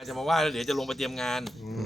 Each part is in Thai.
อาจจะมาไหว้แล้วเดี๋ยวจะลงไปเตรียมงาน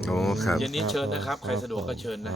โอ้ครับ เย็นนี้เชิญนะครับ ใครสะดวกก็เชิญนะ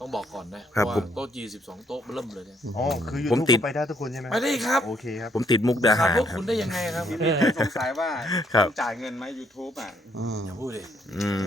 ต้องบอกก่อนนะเพครับราะว่าผม โต๊ะจีสิบสองโต๊ะเริ่มเลยเนี่ยอ๋อคือยูผมทูบติดไปได้ทุกคนใช่ไหมไปได้ครับโอเคครับ ผมติดมุกดาขาดหารพวกครับ คุณได้ยังไงครับมีคนสงสัยว่าครับ ต้องจ่ายเงินไหม YouTube อะ อย่าพูดเลยอืม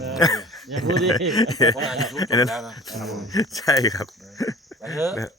อย่าพูดดิ เพราะงานยูทูบจบแล้วนะใช่ครับ ไปเถอะนะ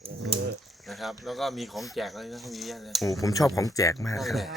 ครับ แล้วก็มีของแจกอะไรนะมีเยอะเลยโอ้ผมชอบของแจกมากนั่นครับ แหละ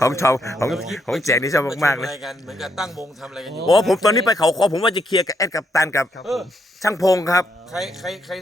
ของชอบของของแจกนี่ชอบมากๆเลย ประชุอะไรกันเหมือนกับตั้งวงทำอะไรกันอยู่โอ้ผมตอนนี้ไปเขาคอผมว่าจะเคลียร์กับแอดกับตันกับครับเอผอมช่างพงครับใครใครใคร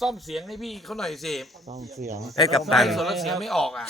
ซ่อมเสียงให้พี่เขาหน่อยสิต้องเสียง แอดกับไลตันฟ์สดแล้วเสียงไม่ออกอะ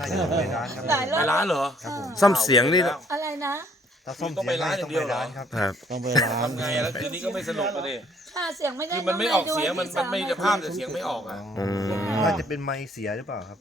น่าจะต้องไปร้านครับหลายรไปอบร้านเหรอครับผมซ่อมเสียงนี่แล้วอะไรนะ ถ้าซ่อมต้องเสียงไปร้านได้อต้ย่าองงเดียวเหรอไปร้านครับครับต้องไปร้านทำไงแล้วคืนนี้ก็ไม่สนุกเลยค่าเสียงไม่ได้คือมันไม่ออกเสียงมันต้มันไม่จะภาพแต่เสียงไม่ออกอะอืมน่าจะเป็นไมค์เสียหรือเปล่าครับ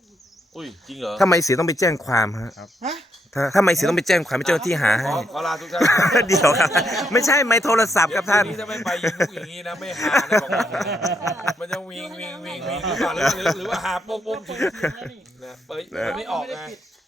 อุ้ยจริงเหรอถ้าไม่เสียต้องไปแจ้งความฮะครับถ้าถ้าไม่เสียต้องไปแจ้งความให้เจ้าหน้าที่หาขให้อขอลาทุกท่านเดี๋ยวครับ ไม่ใช่ไม่โทรศัพท์ครับท่านเดี๋ยวคืนี้ถ้าไม่ไปยิงลูกอย่างนี้นะไม่หานะบอกก่อนนะมันจะวิงวิงวิงวิงหรือเปล่าหรือหรือหรือว่าหาโป๊ะโป๊ะถึงนะเอ้ยมันไม่ออกไง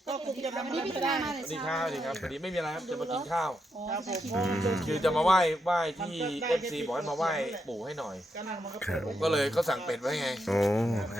ก็คงจะทำวันนี้พี่ทนายมาสแต่วัสดีคเช้ารับสวัสดีครับวันนี้ไม่มีอะไรครับจะมากินข้าว ครับผมคือจะมาไหว้ไหว้ที่เอฟซีบอกให้มาไหว้ปู่ให้หน่อยก็นั่งมันก็ครับผมก็เลยเขาสั่งเป็ดไว้ไงโอ้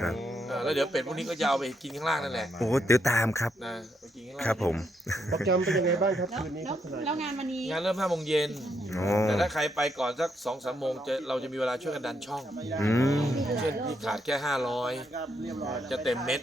ครับเออแล้วเดี๋ยวเป็ดพวกนี้ก็จะเอาไปกินข้างล่างนั่นแหละโอ้เดี๋ยวตามครับนะไปกินข้างล่างครับผมโปรแกรมเป็นยังไงบ้างครับแล้วคืนนี้คแล้รัวบทนายแล้วงานวันนี้งานเริ่มห้าโมงเย็นโอ้แต่ถ้าใครไปก่อนสักสองสามโมงจะเราจะมีเวลาช่วยกันดันช่อง อืมเช่นพี่ขาดแค่ห้าร้อยครับเรียบร้อยจะเต็มเม็ด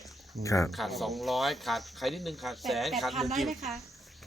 ครับ ขาดสองร้อยขาดใครนิดนึงขาดแสนแปดขาดหพันมื่นได้กิไหมคะ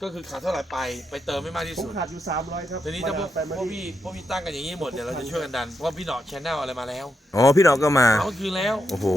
ก็คือขาดเท่าไหร่ไปไปเติมไม่มากที่ผมสุด ขาดอยู่300ครับทีนี้ถ้าพวกไปมาพวกดีพี่พวกพี่ตั้งกันอย่างนี้หมดเดี๋ยวเราจะช่วยกันดันเพราะว่าพี่หนอชแนลอะไรมาแล้วอ๋อพี่หนอกก็มา เอาคืนแล้ว โอ้โห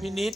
พี่นิด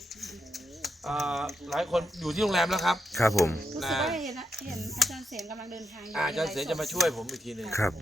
อ่าหลายคนอยู่ที่โรงแรมแล้วครับ ครับผม รู้สึกว่าเห็นนะเห็นอาจารย์เสนกำลังเดินทางอยู่อาอาจารย์เสนจะมาช่วยผมอีกทีหนึ่งครับ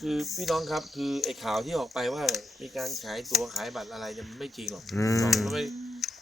คือพี่น้องครับคือไอ้ข่าวที่ออกไปว่ามีการขายตั๋วขายบัตรอะไรเนี่ยมันไม่จริงหรอกอืมมันไม่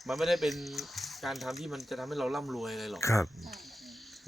มันไม่ได้เป็น การทำที่มันจะทำให้เราร่ำรวยอะไรหรอกครับ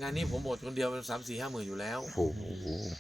งานนี้ผมหมดคนเดียวเป็นสามสี่ห้าหมื่นอยู่แล้วโอ้โห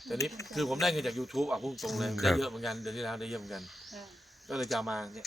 แต่นี้คือผมได้เงินจาก YouTube อะพุ่งตรงเลยครัได้บเยอะเหมือนกันเดือนที่แล้วได้เยอะเหมือนกันค่ะก็เลยจะเอามาเนี่ย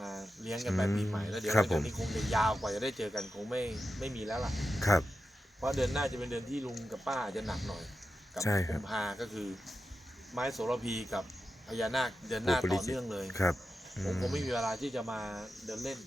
มาเลี้ยงกันไปอืมปีใหม่แล้วเดี๋ยวครับเดือนผมนี้คงจะยาวกว่าจะได้เจอกันคงไม่ไม่มีแล้วล่ะ ครับ เพราะเดือนหน้าจะเป็นเดือนที่ลุงกับป้าจะหนักหน่อยกัใช่ครับกุมภาก็คือ ไม้โสระพีกับพญานาคเดือนหน้าโอ้โหต่อเนื่องเลยครับอืผมคงไม่มีเวลาที่จะมาเดินเล่น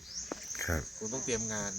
ครับผมต้องเตรียมงาน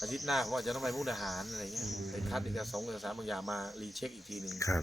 อาทิตย์หน้าผมอาจจะต้องไปมุกดาหารอะไรเงี้ยไปคัดเอกสารเอกสารบางอย่างมารีเช็คอีกทีหนึ่งครับ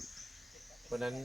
เพราะฉะนั้น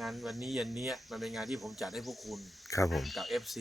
งานวันนี้เย็นเนี้ยมันเป็นงานที่ผมจัดให้พวกคุณครับผม กับ FC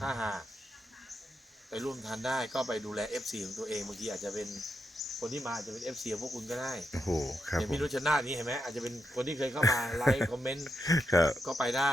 ถ้าหากไปร่วมทานได้ก็ไปดูแล FC ของตัวเองบางทีอาจจะเป็นคนที่มาอาจจะเป็น FC ของพวกคุณก็ได้โอ้โห ครับอย่างผม พี่นุชนาธนี่เห็นไหมอาจจะเป็นคนที่เคยเข้ามา ไลค์คอมเมนต์ครับ ก็ไปได้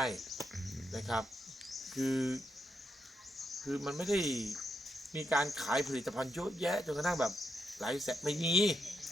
นะครับ คือ คือมันไม่ได้ มีการขายผลิตภัณฑ์เยอะแยะจนกระทั่งแบบหลายแสนไม่มี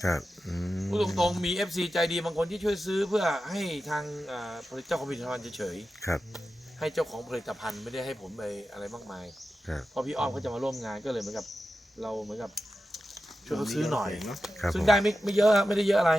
ครับอืมพูดตรงๆมี FC ใจดีบางคนที่ช่วยซื้อเพื่อให้ทางอ่าผลิตเจ้าของผลิตภัณฑ์เฉยครับๆให้เจ้าของผลิตภัณฑ์ไม่ได้ให้ผมไปอะไรมากมายครับพอพี่อ้อมเขาจะมาร่วมงานก็เลยเหมือนกับเราเหมือนกับช่วยเขาซื้อหน่อยครับผซึ่งมได้ไม่ไม่เยอะครับไม่ได้เยอะอะไร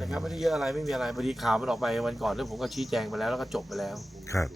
นะครับไม่ได้เยอะอะไรไม่มีอะไรพอดีข่าวมันออกไปวันก่อนแล้วผมก็ชี้แจงไปแล้วแล้วก็จบไปแล้ว ครับ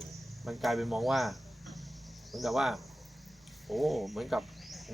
มันกลายเป็นมองว่า เหมือนกับว่า โอ้เหมือนกับ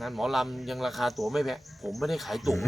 งานหมอลำยังราคาตั๋วไม่แพงผมไม่ได้ขายตั๋ว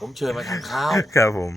ผมเชิญมาทานข้าวครับผม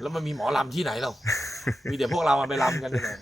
แล้วมันมีหมอลำที่ไหนเรามีแต่พวกเรามาไปลำกันนี่แหละ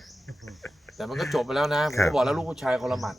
แต่มันก็จบไปแล้วนะผมครัก็บบอกแล้วลูกผู้ชายคนละหมัด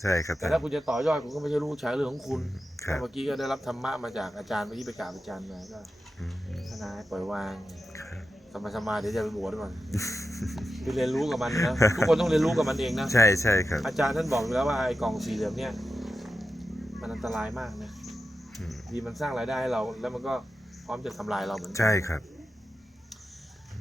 ใช่ครับแต่ถ้าคุณจะต่อยอดคุณก็ไม่ใช่ลูกผู้ชายเรื่องของคุณครับเมื่อกี้ก็ได้รับธรรมะมาจากอาจารย์ไปที่ไปกราบอาจารย์มาก็อืมทนายปล่อยวางสมาสมาเดี๋ยวจะไปบวชก่อน ไปเรียนรู้กับมันนะทุกคนต้องเรียนรู้กับมันเองนะใช่ใช่ครับ อาจารย์ท่านบอกอยู่แล้วว่าไอ้กล่องสี่เหลี่ยมเนี่ยมันอันตรายมากนะอืมดีมันสร้างรายได้ให้เรา แล้วมันก็พร้อมจะทำลายเราเหมือนกัใช่ครับ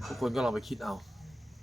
ทุกคนก็ลองไปคิดเอา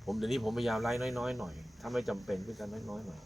ผมเดี๋ยวนี้ผมพยายามไล่น้อยๆหน่อยถ้าไม่จำเป็นก็จะน้อยๆหน่อย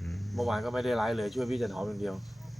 อืมเมื่อวานก็ไม่ได้ไล่เลยช่วยพี่จันหอมอย่างเดียว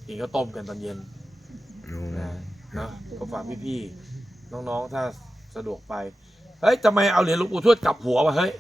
กินก็ต้มกันตอนเย็นโอ้นะเนาะก็ฝากพี่ๆน้องๆถ้าสะดวกไป เฮ้ยทำไมเอาเหรียญหลวงปู่ทวดกลับหัววะเฮ้ย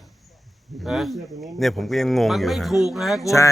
นะเสื้อตัวนี้เนี่ยผมก็ยังงงมันอยู่ไม่ฮะถูกนะคุณ ใช่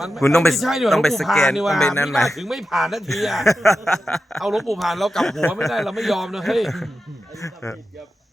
มันม่คุณต้องไปม่ใช่นี่หว่าต้องไปหลวสแกนปู่ผ่าต้องไปนั่นไม่ไหมถึงไม่ผ่านนาทีอะเอาหลวงปู่ผ่านเรากลับหัวไม่ได้เราไม่ยอมนะเฮ้ย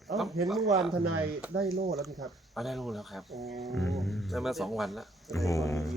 เอ้าเห็นเมื่อวานทนายได้โล่แล้วนี่ครับเอาได้รู้แล้วครับโอ้อืมได้มาสองวันแล้ว โอ้โห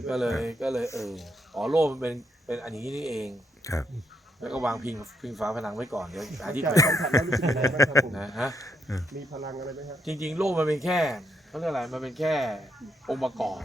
ก็เลยก็เลยเอออ๋อโล่มันเป็นเป็นอันนี้นี่เอง ครับผ แล้วก็วางพิงพิงฝาผนังไว้ก่อนเดี๋ยวหาที่จากแขวนสัมผัสแล้วรู้สึกยังไงบ้างครับผม นะฮะ มีพลังอะไรไหมครับ จริง ๆ โลกมันเป็นแค่เขาเรียกอะไรมันเป็นแค่องค์ประกอบ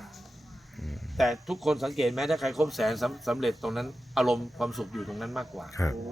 แต่ทุกคนสังเกตไหมถ้าใครครบแสนสำสำเร็จตรงนั้น อารมณ์ความสุขอยู่ตรงนั้นมากกว่า ครับ โอ้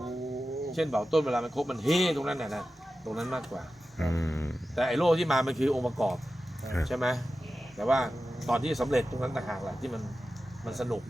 เช่นเบาต้นเวลามันครบมันเฮ้ตรงนั้นน่ะนะตรงนั้นมากกว่า อืม แต่ไอ้โลกที่มามันคือองค์ประกอบครับ ใช่ไหมแต่ว่าตอนที่สำเร็จตรงนั้นต่างหากแหละที่มันมันสนุก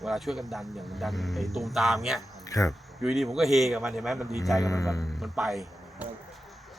เวลาช่วยกันดันอย่างดันไอ้ตูมตามเงี้ย ครับ อยู่ดีๆผมก็เฮกับมันเห็นไหมมันดีใจกับมันแบบอืม มันไป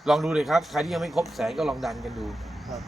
ลองดูเลยครับ ใครที่ยังไม่ครบแสนก็ลองดันกันดู ครับ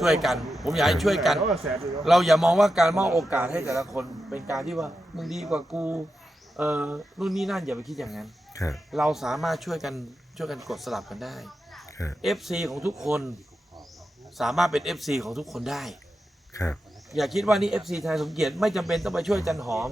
ช่วยกัน ผมอยากให้ช่วยกันแล้วแสนหนึ่งเนอะเราอย่ามองว่าการมอบโอกาสให้แต่ละคน เป็นการที่ว่ามึงดีกว่ากูเออนู่นนี่นั่นอย่าไปคิดอย่างนั้น ครับเราสามารถช่วยกันช่วยกันกดสลับกันได้ ครับ FC ของทุกคน สามารถเป็น FC ของทุกคนได้ ครับ อย่าคิดว่านี่ FC ไทยสมเกียรติไม่จำเป็นต้องไปช่วยจันหอม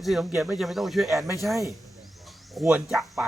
FC สมเกียรติไม่จำเป็นต้องไปช่วยแอนไม่ใช่ ควรจะไป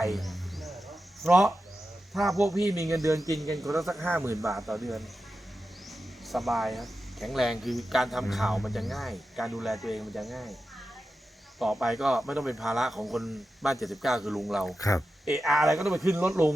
เพราะถ้าพวกพี่มีเงินเดือนกินกันคนละสักห้าหมื่นบาทต่อเดือน สบายครับ แข็งแรงคือการทำข่าวมันจะง่าย การดูแลตัวเองมันจะง่าย ต่อไปก็ไม่ต้องเป็นภาระของคนบ้าน79คือลุงเรา ครับ เออาอะไรก็ต้องไปขึ้นรถลุง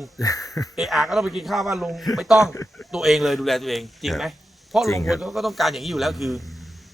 เออาก็ต้องไปกินข้าวบ้านลุง ไม่ต้องตัวเองเลยดูแลตัวเอง จริงไหมเพราะจริลุงงคพรัลบเขาก็ต้องการอย่างนี้อยู่แล้วคือ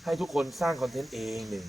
ให้ทุกคนสร้างคอนเทนต์เองหนึ่ง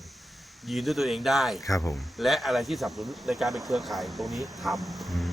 ยืนด้วยตัวเองได้ ครับผม และอะไรที่สนับสนุนในการเป็นเครือข่ายตรงนี้ทำอืม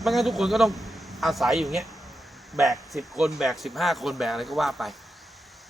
ไม่งั้นทุกคนก็ต้องอาศัยอยู่เงี้ยแบกสิบคนแบกสิบห้าคนแบกอะไรก็ว่าไป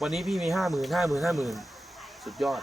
วันนี้พี่มีห้าหมื่นห้าหมื่นห้าหมื่นสุดยอด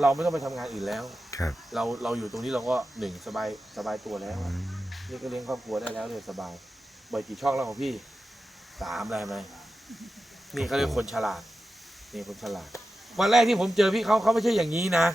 เราไม่ต้องไปทำงานอื่นแล้ว ครับเราเราอยู่ตรงนี้เราก็หนึ่งสบายสบายตัวแล้วอืมนี่ก็เลี้ยงครอบครัวได้แล้วเลยสบายเปิดกี่ช่องแล้วของพี่สามได้ไหมนี่เขาเรียกคนฉลาด นี่คนฉลาด วันแรกที่ผมเจอพี่เขาเขาไม่ใช่อย่างนี้นะ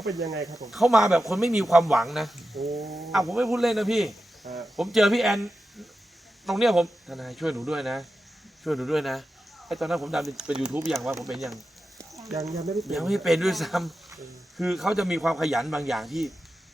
เขาเป็นยังไงครับผมเขามาแบบคนไม่มีความหวังนะโอ้อะผมไม่พูดเล่นนะพี่ ฮะผมเจอพี่แอนตรงเนี้ยผมทนายช่วยหนูด้วยนะ ช่วยหนูด้วยนะไอ้ตอนนั้นผมดันเป็นเป็นยูทูบอย่างว่าผมเป็นยังยังยังไม่ได้เป็นยังไม่เป็นด้วยซ้ำคือเขาจะมีความขยันบางอย่างที่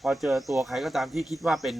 พอเจอตัวใครก็ตามที่คิดว่าเป็น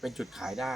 เป็นจุดขายได้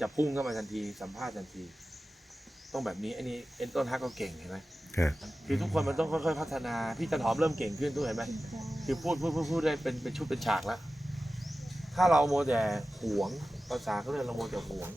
จะพุ่งเข้ามาทันทีสัมภาษณ์ทันที ต้องแบบนี้อันนี้เอ็นต้นฮักก็เก่งเห็นไหม ครับคือทุกคนมันต้องค่อยๆพัฒนา พี่จันหอมเริ่มเก่งขึ้นทุกเห็นไหมคือพูดพูดพูดพูดได้เป็นเป็นชุดเป็นฉากแล้ว ถ้าเราโมวแต่หวงภาษาเขาเรียกเราโมวแต่หวง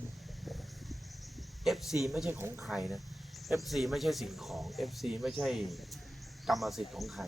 FC ไม่ใช่ของใครนะ FC ไม่ใช่สิ่งของ FC ไม่ใช่กรรมสิทธิ์ของใคร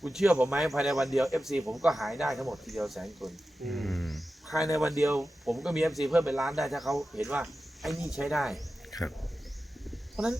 คุณเชื่อผมไหมภายในวันเดียว FC ผมก็หายได้ทั้งหมดทีเดียวแสนคนอือืมมภายในวันเดียว ผมก็มี FC เพิ่มเป็นล้านได้ถ้าเขาเห็นว่าไอ้นี่ใช้ได้ ครับ เพราะฉะนั้น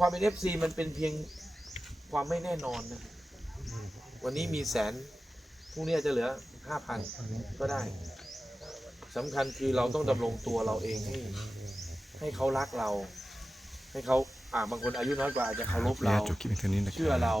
ความเป็น FC มันเป็นเพียงความไม่แน่นอนนะวันนี้มีแสนพรุ่งนี้อาจจะเหลือห้าพันก็ได้สำคัญคือเราต้องดำรงตัวเราเองให้ให้เขารักเรา ให้เขาอ่าบางคนอายุน้อยกว่าอาจจะเคารพเราจบคลิปเพียงเท่านี้นะคบเชื่อเรา